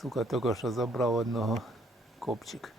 Сука, тільки що забрав одного копчик.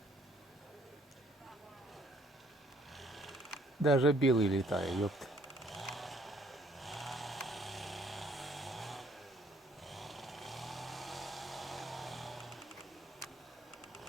Даже білий літає, йопт.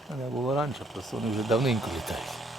Треба було раніше, просто вони вже давненько літають.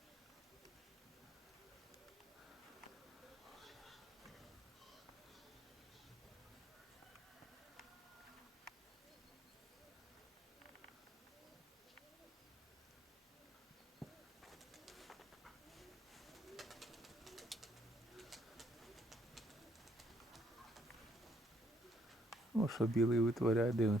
О, що білий витворяє, де він?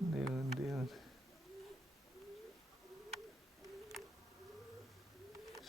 Де він, де він?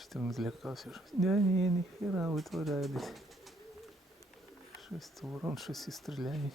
Що він злякався? Да ні, ніхера витворяє десь. Щось ворон, щось і стріляє.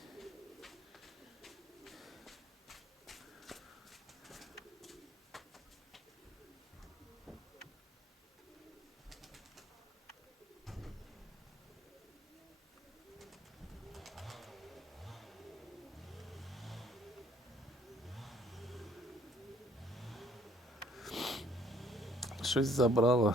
Щось забрало.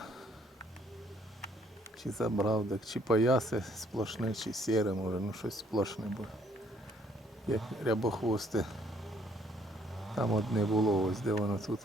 Чи забрав, так чи пояси сплошне, чи сіре, може, ну щось сплошне було. Як рябохвости. Там одне було, ось де воно тут.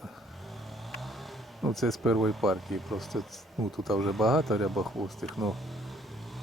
Ну це з першої партії, просто ну, тут вже багато рябохвостих, ну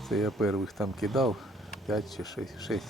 це я перших там кидав 5 чи 6, 6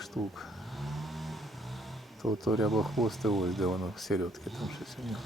штук. То, то рябохвости ось де воно в середки там щось у нього.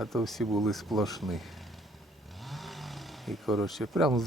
А то всі були сплошні. І коротше, прям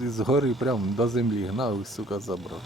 з, гори, прям до землі гнав і сука забрав.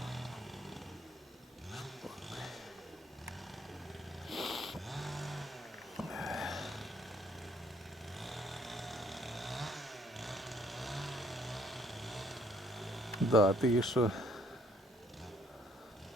Да, ти що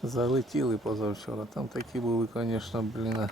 залетіли позавчора, там такі були, звісно, блін. а.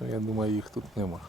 Ну, Я думаю, їх тут нема.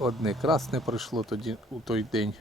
Одне красне прийшло тоді у той день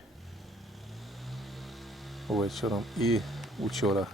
вечором і вчора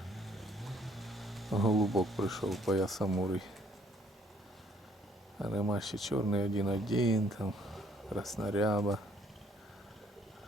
голубок прийшов поясамурий. А нема ще чорний один-один, там красноряба.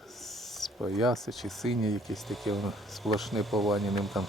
З пояса чи синє якесь таке воно сплошне по ваніним там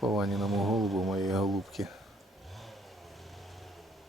по ваніному голубу моєї голубки.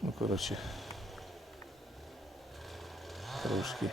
Ну, коротше, трошки.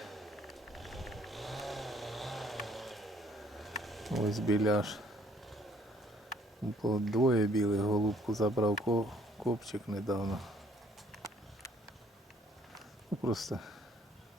Ось біляш. По двоє білих голубку забрав копчик недавно. Ну просто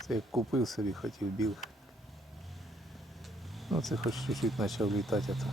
це як купив собі, хотів білих. Ну це хоч чуть-чуть почав літати, а то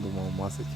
думав мазать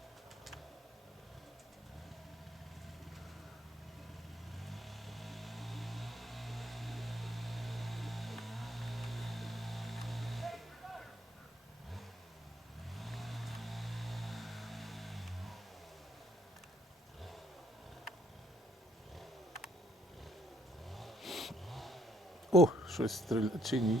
О, щось стріляє, чи ні.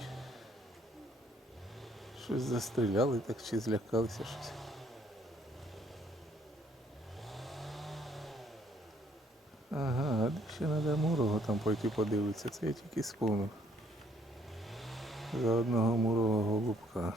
Щось застріляли так чи злякалися щось. Ага, а де ще треба мурого там пойти подивитися. Це я тільки сповнив. За одного мурого голубка.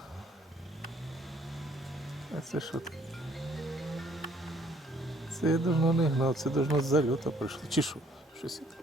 А це що таке? Це я давно не гнав, це давно з зальота прийшло. Чи що? Щось я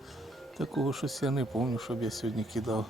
такого щось я не пам'ятаю, щоб я сьогодні кидав.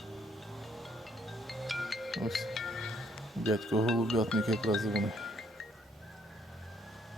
Ось дядько голубятник якраз вони.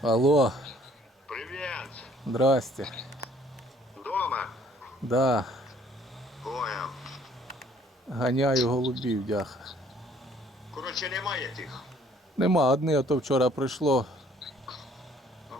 Алло, Здрасте. Дома? Да, Понял. ганяю голубів, дяха. Коротше, немає тих. Нема, одне ото вчора прийшло.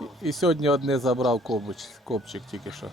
І, і сьогодні одне забрав кобич, копчик тільки що.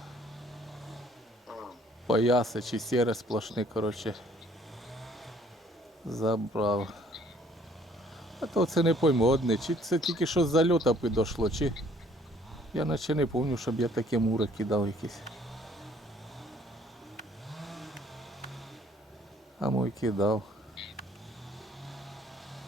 Пояси чи сіре сплошне, коротше. Забрав. А то це не пойму одне, чи це тільки що з зальота підошло, чи. Я наче не пам'ятаю, щоб я таке мури кидав якісь. А мой кидав.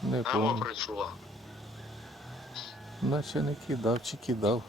Не прийшло. Наче не кидав чи кидав.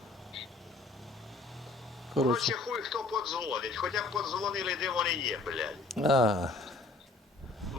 Коротше. Хуй хто подзвонить. Хоча б подзвонили, де вони є, блядь. А,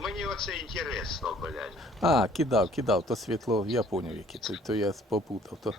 Мені оце інтересно, блядь. а, кидав, кидав, то світло, я поняв, яке, то, то я попутав, то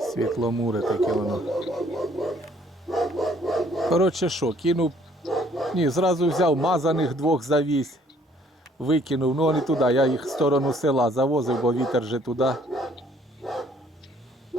світломуре таке воно. Коротше, що, кинув. Ні, зразу взяв мазаних двох завіз, викинув, ну вони туди, я їх в сторону села завозив, бо вітер же туди.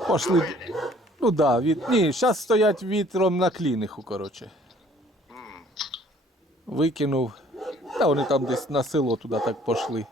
Пошли. Ну да, від... ні, зараз стоять вітром на кліниху, коротше. Викинув. Та вони там десь на село туди так пішли.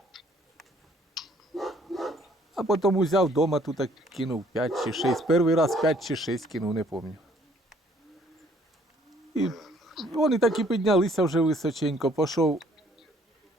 А потім взяв вдома тут так кинув 5 чи 6. Перший раз 5 чи 6 кинув, не пам'ятаю. І вони так і піднялися вже височенько. Пішов,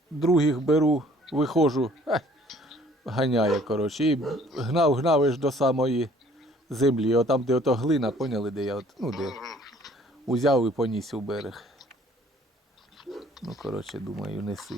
других беру, виходжу, ганяє, коротше. І гнав, гнав аж до самої землі. Отам, де ото глина, поняли, де я от, ну де. Узяв і поніс у берег. Ну, коротше, думаю, неси.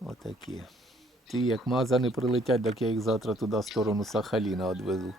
Отакі. Ті як мазани прилетять, так я їх завтра туди в сторону Сахаліна відвезу.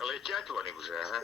Летять вони вже, га?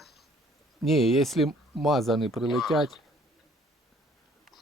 Ні, якщо мазани прилетять,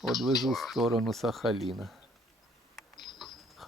відвезу в сторону Сахаліна.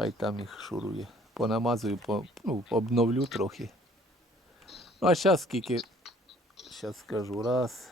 Хай там їх шурує. Понамазую, по, ну, обновлю трохи. Ну а зараз скільки? Зараз скажу. Раз,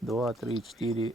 два, три, чотири,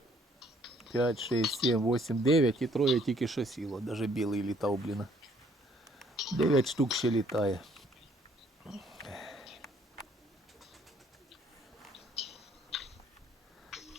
п'ять, шесть, сім, восемь, дев'ять і троє тільки що сіло. Даже білий літав, блін. Дев'ять штук ще літає.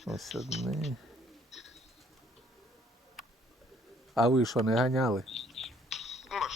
Ось одне. А ви що, не ганяли? Машину ділав нахуй. Е, Да повичищало. Та щас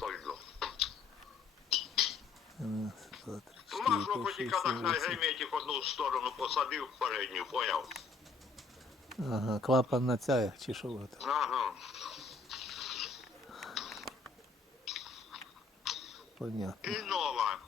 сойду. раз, два, три, чотири, Масло п'ять, хоч і шість, кадак сім, на вісім. одну сторону посадив в передню, поняв? Ага, клапан на ця чи що ви? Ага. Понятно. І нова.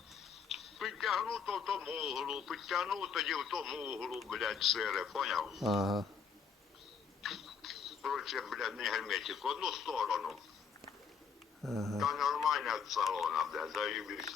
Підтягну то в тому углу, підтягну тоді в тому углу, блядь, сире, поняв? Ага. Короче, блядь, не герметик, в одну сторону. Ага. Та нормальна салона, блядь, заїбись.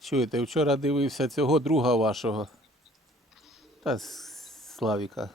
Чуєте, вчора дивився цього друга вашого. Та Славіка.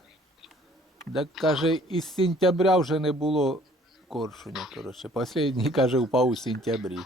Так каже, із сентября вже не було коршуня, коротше. Послідній, каже, упав у сентябрі.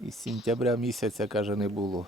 Із сентября місяця, каже, не було.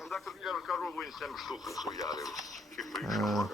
Ну, Так я кажу, він штуку хуярив. Чи прийшов,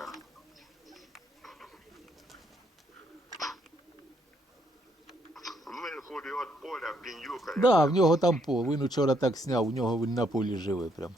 поля, піндюкає. Да, в нього там пол. Він вчора так сняв, у нього він на полі живе прям.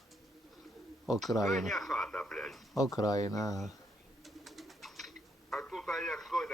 Окраїна. Крайня хата, блядь. Окраїна, ага. А тут, а як той,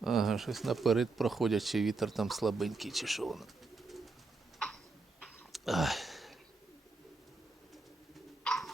Ага, щось наперед проходять, чи вітер там слабенький, чи що воно.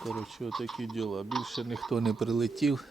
Коротше, отакі діла. Більше ніхто не прилетів.